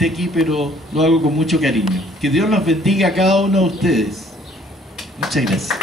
aquí, pero lo hago con mucho cariño. Que Dios los bendiga a cada uno de ustedes. Muchas gracias.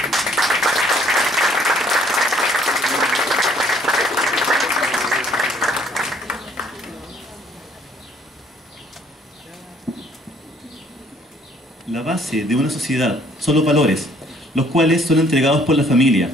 La base de una sociedad son los valores, los cuales son entregados por la familia,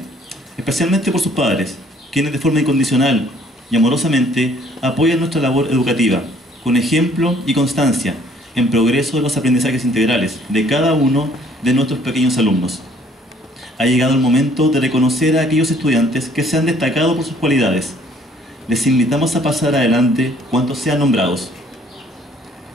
especialmente por sus padres, quienes de forma incondicional y amorosamente apoyan nuestra labor educativa, con ejemplo y constancia, en progreso de los aprendizajes integrales de cada uno de nuestros pequeños alumnos. Ha llegado el momento de reconocer a aquellos estudiantes que se han destacado por sus cualidades. Les invitamos a pasar adelante cuantos sean nombrados.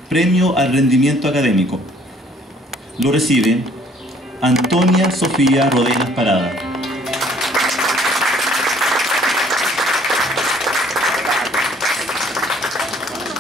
Premio al rendimiento académico. Lo recibe Antonia Sofía Rodenas Parada.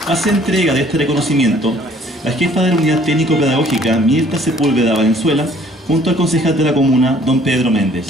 Hace entrega de este reconocimiento la jefa de la unidad técnico-pedagógica Mirta Sepúlveda Valenzuela junto al concejal de la comuna, don Pedro Méndez.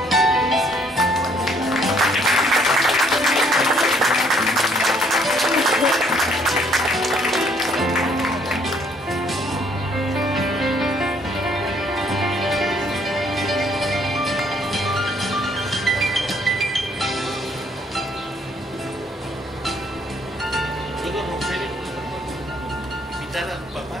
¿Puedo romper el invitar a los papás?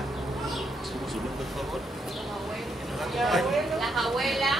Por favor. Que nos acompañen. Las abuelas.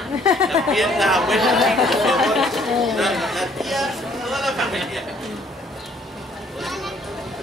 También las abuelas, por favor. La, la tía, toda la familia.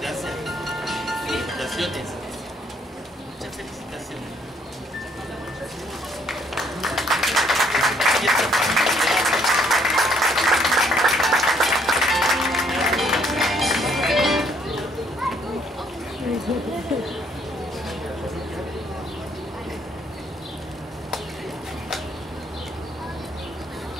Gracias. Felicitaciones.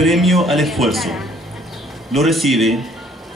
Premio al esfuerzo. Lo recibe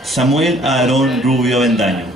Samuel Aarón Rubio Avendaño.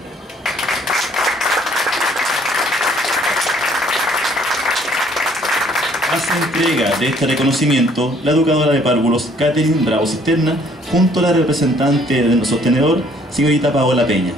Hace entrega de este reconocimiento la educadora de párvulos Catherine Bravo Cisterna junto a la representante del sostenedor, señorita Paola Peña.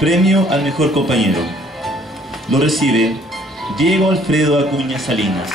Premio al mejor compañero. Lo recibe Diego Alfredo Acuña Salinas.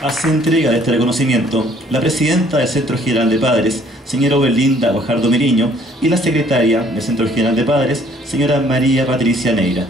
Hace entrega de este reconocimiento la presidenta del Centro General de Padres, señora Belinda Guajardo Miriño, y la secretaria del Centro General de Padres, señora María Patricia Neira.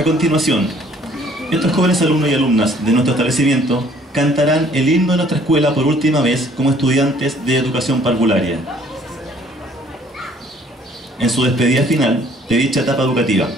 A continuación, estos jóvenes alumnos y alumnas de nuestro establecimiento cantarán el himno de nuestra escuela por última vez como estudiantes de educación parvularia. En su despedida final de dicha etapa educativa,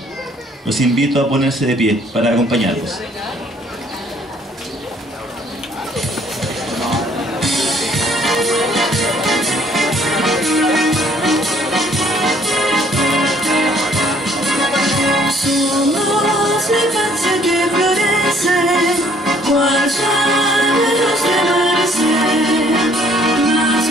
los invito a ponerse de pie para acompañarlos.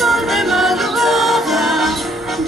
Sol de madrugada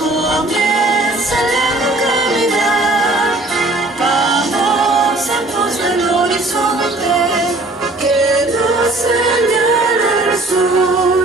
comienza la caminar. Vamos en pos del horizonte que nos señala el sur.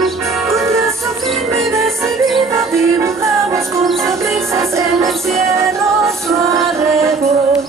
Con trazo firme y decidida dibujamos con sonrisas en el cielo su arrebol.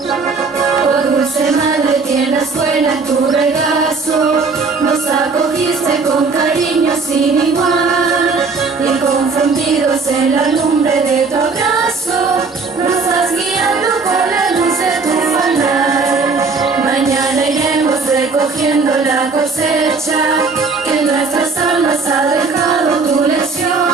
Oh dulce madre, tierna escuela en tu regazo, nos acogiste con cariño sin igual, y confundidos en la lumbre de tu abrazo, nos estás guiando con la luz de tu fanal. Mañana iremos recogiendo la cosecha que en nuestras almas ha dejado tu lección.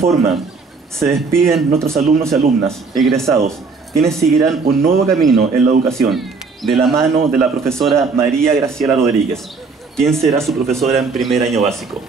Forma, se despiden nuestros alumnos y alumnas egresados, quienes seguirán un nuevo camino en la educación, de la mano de la profesora María Graciela Rodríguez, quien será su profesora en primer año básico.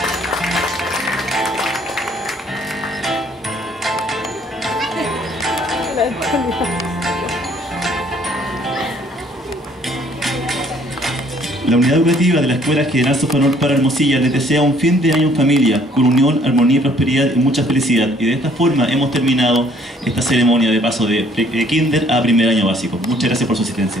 La unidad educativa de la Escuela General Sofanor para Hermosilla les desea un fin de año en familia, con unión, armonía, prosperidad y mucha felicidad. Y de esta forma hemos terminado esta ceremonia de paso de kinder a primer año básico. Muchas gracias por su asistencia.